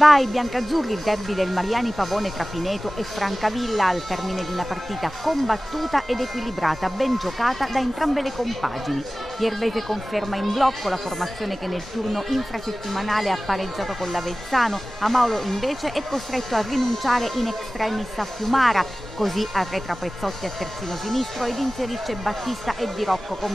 Va ai biancazzurri il derby del Mariani Pavone tra Pineto e Francavilla al termine di una partita combattuta ed equilibrata, ben giocata da entrambe le compagini. Iervese conferma in blocco la formazione che nel turno infrasettimanale ha pareggiato con l'Avezzano, Amaolo invece è costretto a rinunciare in extremis a Fiumara, così arretra Pezzotti a terzino sinistro ed inserisce Battista e Di Rocco con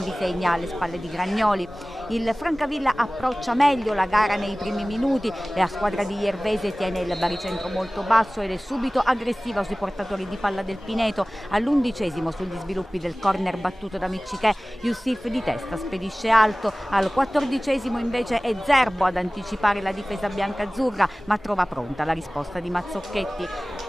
Bisegna alle spalle di Gragnoli. Il Francavilla approccia meglio la gara nei primi minuti, la squadra di Iervese Cervese tiene il baricentro molto basso ed è subito aggressiva sui portatori di palla del Pineto. All'undicesimo sugli sviluppi del corner battuto da Miccichè, Youssif di testa spedisce alto. Al quattordicesimo invece è Zerbo ad anticipare la difesa bianca-azzurra, ma trova pronta la risposta di Mazzocchetti.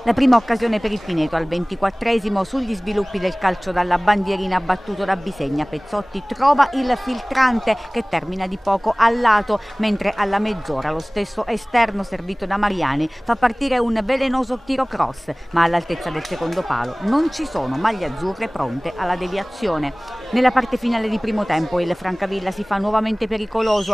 La prima occasione per il Pineto al ventiquattresimo sugli sviluppi del calcio dalla bandierina battuto da Bisegna. Pezzotti trova il filtrante che termina di poco al lato, mentre alla mezz'ora lo stesso esterno servito servito da Mariani fa partire un velenoso tiro cross, ma all'altezza del secondo palo non ci sono maglie azzurre pronte alla deviazione. Nella parte finale di primo tempo il Francavilla si fa nuovamente pericoloso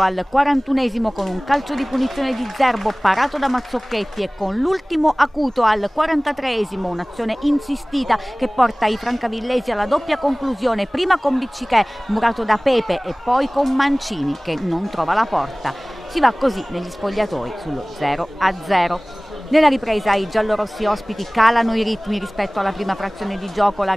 al 41esimo con un calcio di punizione di Zerbo parato da Mazzocchetti e con l'ultimo acuto al 43esimo un'azione insistita che porta i francavillesi alla doppia conclusione prima con Biccichè murato da Pepe e poi con Mancini che non trova la porta. Si va così negli spogliatoi sullo 0 a 0. Nella ripresa i giallorossi ospiti calano i ritmi rispetto alla prima frazione di gioco, la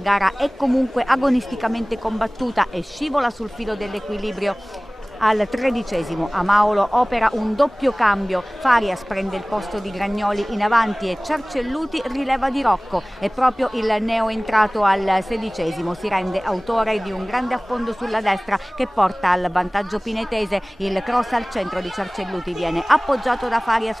gara è comunque agonisticamente combattuta e scivola sul filo dell'equilibrio al tredicesimo Amaolo opera un doppio cambio, Farias prende il posto di Gragnoli in avanti e Ciarcelluti rileva di Rocco. E proprio il neo entrato al sedicesimo. Si rende autore di un grande affondo sulla destra che porta al vantaggio pinetese, il cross al centro di Ciarcelluti viene appoggiato da Farias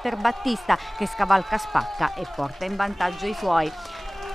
per Battista che scavalca spacca e porta in vantaggio i suoi.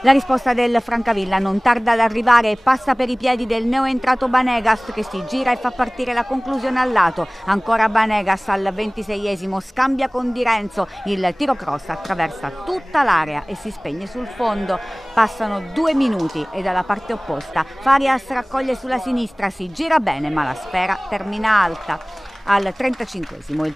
La risposta del Francavilla non tarda ad arrivare e passa per i piedi del neoentrato Banegas che si gira e fa partire la conclusione al lato. Ancora Banegas al ventiseiesimo scambia con Di Renzo. Il tiro cross attraversa tutta l'area e si spegne sul fondo. Passano due minuti e dalla parte opposta Farias raccoglie sulla sinistra, si gira bene ma la sfera termina alta. Al 35 il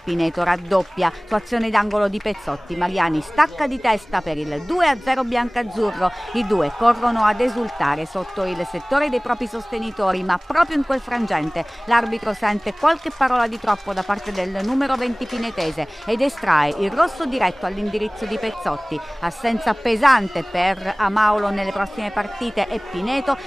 Pineto raddoppia su azione d'angolo di Pezzotti. Mariani stacca di testa per il 2-0 biancazzurro. I due corrono ad esultare sotto il settore dei propri sostenitori, ma proprio in quel frangente l'arbitro sente qualche parola di troppo da parte del numero 20 pinetese ed estrae il rosso diretto all'indirizzo di Pezzotti. Assenza pesante per Amaulo nelle prossime partite e Pineto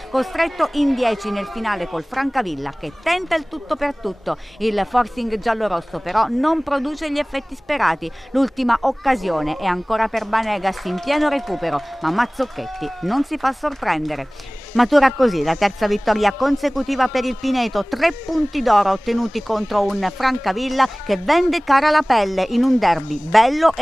costretto in 10 nel finale col Francavilla che tenta il tutto per tutto. Il forse pressing giallo-rosso però non produce gli effetti sperati. L'ultima occasione è ancora per Banegas in pieno recupero, ma Mazzocchetti non si fa sorprendere. Matura così la terza vittoria consecutiva per il Pineto, tre punti d'oro ottenuti contro un Francavilla che vende cara la pelle in un derby bello e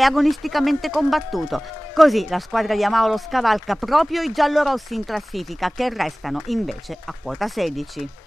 agonisticamente combattuto. Così la squadra di Amaolo scavalca proprio i giallorossi in classifica che restano invece a quota 16.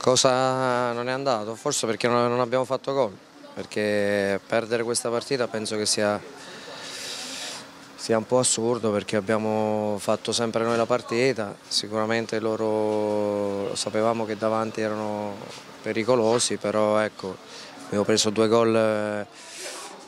Cosa non è andato? Forse perché non abbiamo fatto gol, perché perdere questa partita penso che sia, sia, un po' assurdo perché abbiamo fatto sempre noi la partita, sicuramente loro sapevamo che davanti erano pericolosi, però ecco, abbiamo preso due gol eh,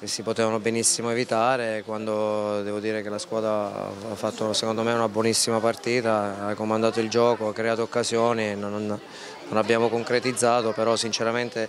che si potevano benissimo evitare quando devo dire che la squadra ha fatto secondo me una buonissima partita, ha comandato il gioco, ha creato occasioni, non, non abbiamo concretizzato, però sinceramente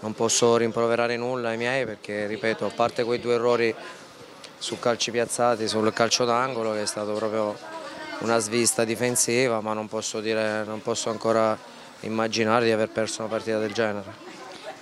non posso rimproverare nulla ai miei perché, ripeto, a parte quei due errori su calci piazzati, sul calcio d'angolo che è stato proprio una svista difensiva, ma non posso, dire, non posso ancora immaginare di aver perso una partita del genere.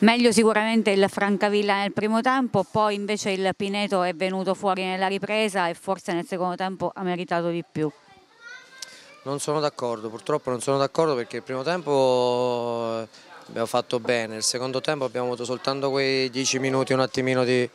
Meglio sicuramente il Francavilla nel primo tempo, poi invece il Pineto è venuto fuori nella ripresa e forse nel secondo tempo ha meritato di più. Non sono d'accordo, purtroppo non sono d'accordo perché il primo tempo eh, abbiamo fatto bene, il secondo tempo abbiamo avuto soltanto quei dieci minuti, un attimino di,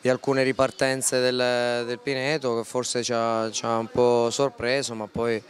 di alcune ripartenze del, del, Pineto che forse ci ha, ci ha, un po' sorpreso ma poi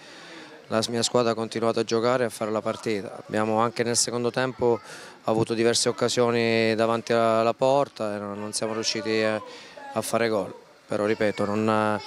la mia squadra ha continuato a giocare e a fare la partita. Abbiamo anche nel secondo tempo avuto diverse occasioni davanti alla porta e non siamo riusciti a fare gol, però ripeto non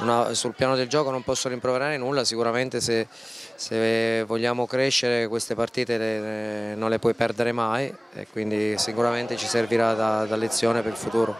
una, sul piano del gioco non posso rimproverare nulla, sicuramente se, se vogliamo crescere queste partite le, non le puoi perdere mai e quindi sicuramente ci servirà da, da lezione per il futuro.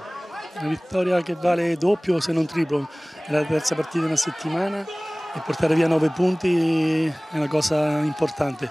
Una vittoria che vale doppio se non triplo, è la terza partita in una settimana e portare via nove punti è una cosa importante.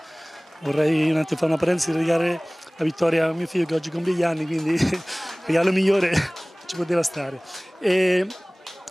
Vorrei un attimo fare una parentesi e dedicare la vittoria a mio figlio che oggi compie gli anni, quindi il regalo migliore ci poteva stare. E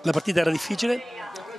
la partita era difficile,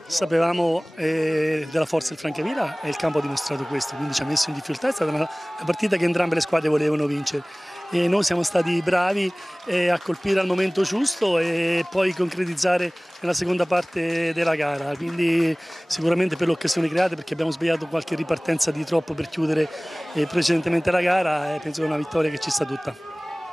sapevamo eh, della forza del Francavilla e il campo ha dimostrato questo, quindi ci ha messo in difficoltà, è stata una, una partita che entrambe le squadre volevano vincere e noi siamo stati bravi eh, a colpire al momento giusto e poi concretizzare nella seconda parte della gara, quindi sicuramente per le occasioni create perché abbiamo sbagliato qualche ripartenza di troppo per chiudere eh, precedentemente la gara e penso che è una vittoria che ci sta tutta.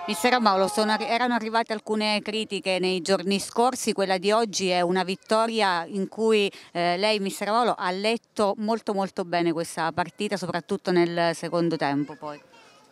Mister Mauro, erano arrivate alcune critiche nei giorni scorsi, quella di oggi è una vittoria in cui eh, lei, Mister Mauro, ha letto molto molto bene questa partita, soprattutto nel secondo tempo poi.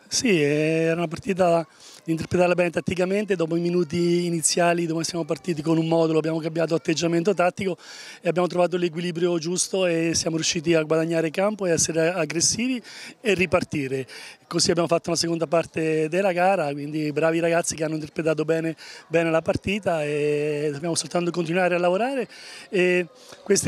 Sì, era una partita di interpretarla bene tatticamente, dopo i minuti iniziali dove siamo partiti con un modulo abbiamo cambiato atteggiamento tattico e abbiamo trovato l'equilibrio giusto e siamo riusciti a guadagnare campo e essere aggressivi e ripartire. Così abbiamo fatto una seconda parte della gara, quindi bravi ragazzi che hanno interpretato bene, bene la partita e dobbiamo soltanto continuare a lavorare e questi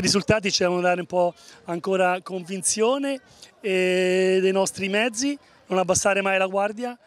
risultati ci devono dare un po' ancora convinzione dei nostri mezzi non abbassare mai la guardia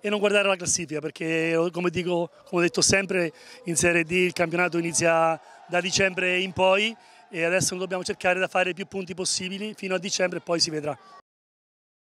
e non guardare la classifica perché come, dico, come ho detto sempre in Serie D il campionato inizia da dicembre in poi e adesso dobbiamo cercare di fare più punti possibili fino a dicembre e poi si vedrà.